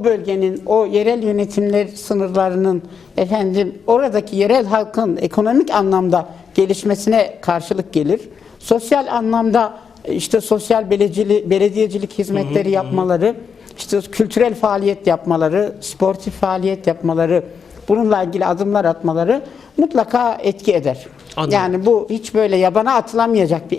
o bölgenin o yerel yönetimler sınırlarının efendim oradaki yerel halkın ekonomik anlamda gelişmesine karşılık gelir. Sosyal anlamda işte sosyal belediyecilik, belediyecilik hizmetleri yapmaları, işte kültürel faaliyet yapmaları, sportif faaliyet yapmaları, bununla ilgili adımlar atmaları mutlaka etki eder. Anladım. Yani bu hiç böyle yabana atılamayacak bir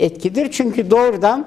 etkidir. Çünkü doğrudan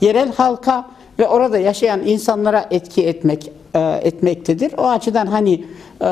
yerel halka ve orada yaşayan insanlara etki etmek e, etmektedir. O açıdan hani e,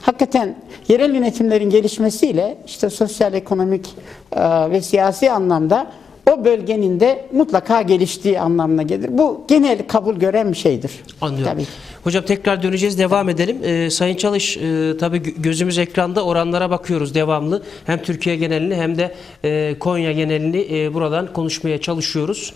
hakikaten yerel yönetimlerin gelişmesiyle işte sosyal, ekonomik e, ve siyasi anlamda o bölgenin de mutlaka geliştiği anlamına gelir. Bu genel kabul gören bir şeydir. Anlıyorum. Tabii. Hocam tekrar döneceğiz, devam edelim. Ee, Sayın Çalış, e, tabii gö- gözümüz ekranda oranlara bakıyoruz devamlı. Hem Türkiye genelini hem de e, Konya genelini e, buradan konuşmaya çalışıyoruz.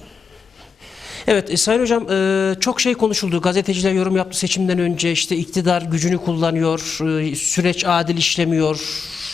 Evet e, Sayın Hocam e, çok şey konuşuldu. Gazeteciler yorum yaptı seçimden önce. işte iktidar gücünü kullanıyor, e, süreç adil işlemiyor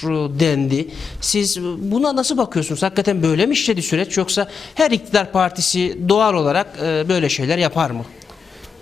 e, dendi. Siz buna nasıl bakıyorsunuz? Hakikaten böyle mi işledi süreç yoksa her iktidar partisi doğal olarak e, böyle şeyler yapar mı?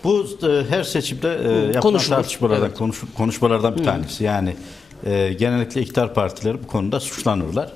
Bu e, her seçimde e, yapılan konuşulur. tartışmalardan, Evet. konuş- konuşmalardan bir tanesi. Yani e, genellikle iktidar partileri bu konuda suçlanırlar.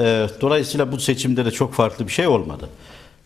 E, dolayısıyla bu seçimde de çok farklı bir şey olmadı.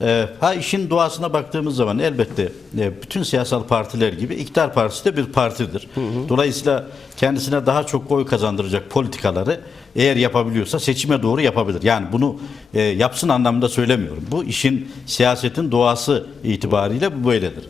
E, ha işin doğasına baktığımız zaman elbette e, bütün siyasal partiler gibi iktidar partisi de bir partidir. Dolayısıyla kendisine daha çok oy kazandıracak politikaları eğer yapabiliyorsa seçime doğru yapabilir. Yani bunu e, yapsın anlamında söylemiyorum. Bu işin siyasetin doğası itibariyle bu böyledir.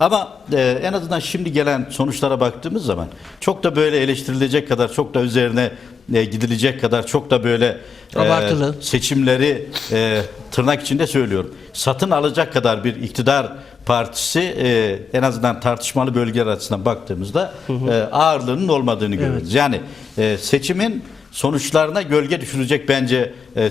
Ama e, en azından şimdi gelen sonuçlara baktığımız zaman çok da böyle eleştirilecek kadar, çok da üzerine e, gidilecek kadar, çok da böyle e, Abartılı. seçimleri e, tırnak içinde söylüyorum. Satın alacak kadar bir iktidar partisi e, en azından tartışmalı bölgeler açısından baktığımızda e, ağırlığının olmadığını görüyoruz. Yani e, seçimin sonuçlarına gölge düşürecek bence e,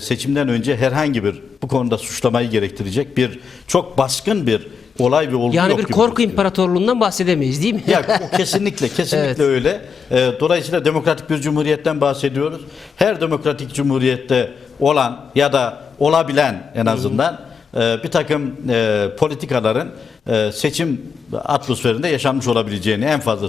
seçimden önce herhangi bir bu konuda suçlamayı gerektirecek bir çok baskın bir olay ve olgu Yani yok bir gibi korku gözüküyor. imparatorluğundan bahsedemeyiz değil mi? Ya o kesinlikle kesinlikle Evet. öyle. Ee, dolayısıyla demokratik bir cumhuriyetten bahsediyoruz. Her demokratik cumhuriyette olan ya da olabilen en azından e, bir takım e, politikaların e, seçim atmosferinde yaşanmış olabileceğini en fazla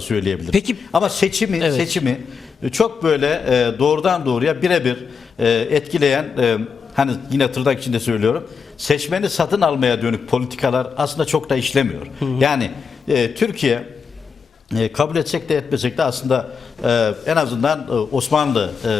söyleyebilirim. Peki- ama seçimi Evet. seçimi çok böyle e, doğrudan doğruya birebir e, etkileyen e, hani yine tırnak içinde söylüyorum. Seçmeni satın almaya dönük politikalar aslında çok da işlemiyor. Yani e, Türkiye e, kabul etsek de etmesek de aslında e, en azından e, Osmanlı e,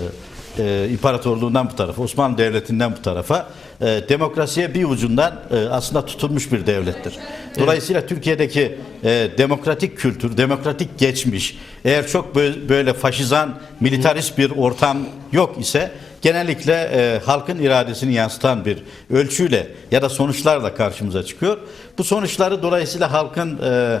e, İmparatorluğundan bu tarafa, Osmanlı Devleti'nden bu tarafa e, demokrasiye bir ucundan e, aslında tutulmuş bir devlettir. Dolayısıyla Türkiye'deki e, demokratik kültür, demokratik geçmiş eğer çok bö- böyle faşizan, militarist bir ortam yok ise genellikle e, halkın iradesini yansıtan bir ölçüyle ya da sonuçlarla karşımıza çıkıyor. Bu sonuçları dolayısıyla halkın e,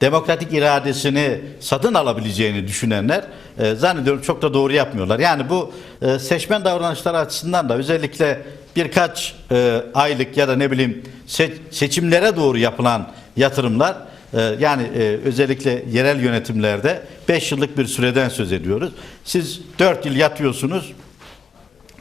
demokratik iradesini satın alabileceğini düşünenler e, zannediyorum çok da doğru yapmıyorlar. Yani bu e, seçmen davranışları açısından da özellikle birkaç e, aylık ya da ne bileyim se- seçimlere doğru yapılan yatırımlar e, yani e, özellikle yerel yönetimlerde 5 yıllık bir süreden söz ediyoruz. Siz 4 yıl yatıyorsunuz.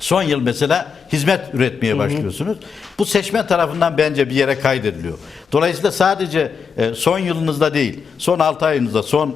Son yıl mesela hizmet üretmeye başlıyorsunuz. Bu seçmen tarafından bence bir yere kaydediliyor. Dolayısıyla sadece e, son yılınızda değil, son 6 ayınızda, son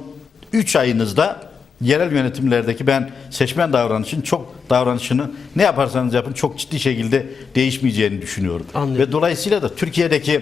3 ayınızda yerel yönetimlerdeki ben seçmen davranışın çok davranışını ne yaparsanız yapın çok ciddi şekilde değişmeyeceğini düşünüyorum. Anlıyorum. Ve dolayısıyla da Türkiye'deki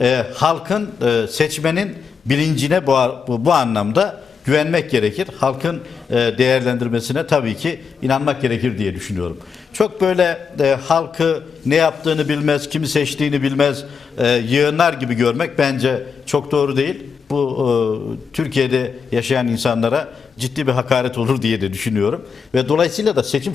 e, halkın e, seçmenin bilincine bu, bu, bu anlamda güvenmek gerekir. Halkın e, değerlendirmesine tabii ki inanmak gerekir diye düşünüyorum. Çok böyle e, halkı ne yaptığını bilmez, kimi seçtiğini bilmez, e, yığınlar gibi görmek bence çok doğru değil. Bu e, Türkiye'de yaşayan insanlara ciddi bir hakaret olur diye de düşünüyorum. Ve dolayısıyla da seçim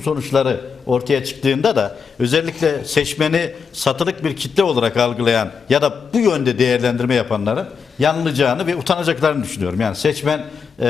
sonuçları ortaya çıktığında da özellikle seçmeni satılık bir kitle olarak algılayan ya da bu yönde değerlendirme yapanların yanılacağını ve utanacaklarını düşünüyorum. Yani seçmen e,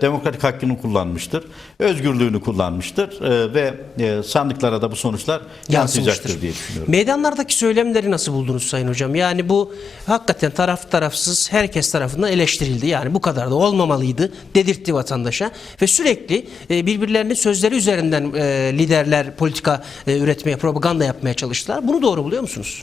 demokratik hakkını kullanmıştır, özgürlüğünü kullanmıştır e, ve e, sandıklara da bu sonuçlar yansıyacaktır diye düşünüyorum. Meydanlardaki söylemleri nasıl buldunuz Sayın Hocam? Yani bu hakikaten taraf tarafsız herkes tarafından eleştirildi. Yani bu kadar da olmamalıydı dedirtti vatandaşa. Ve sürekli e, birbirlerinin sözleri üzerinden e, liderler politika e, üretmeye, propaganda yapmaya çalıştılar. Bunu doğru buluyor musunuz?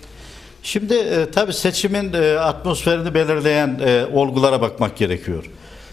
Şimdi e, tabii seçimin e, atmosferini belirleyen e, olgulara bakmak gerekiyor.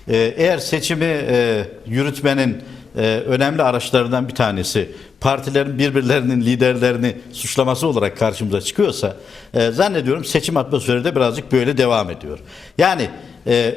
e, eğer seçimi e, yürütmenin e, önemli araçlarından bir tanesi partilerin birbirlerinin liderlerini suçlaması olarak karşımıza çıkıyorsa e, zannediyorum seçim atmosferi de birazcık böyle devam ediyor. Yani e,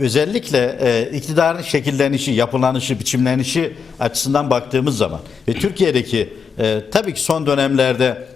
özellikle e, iktidarın şekillenişi, yapılanışı, biçimlenişi açısından baktığımız zaman ve Türkiye'deki e, tabii ki son dönemlerde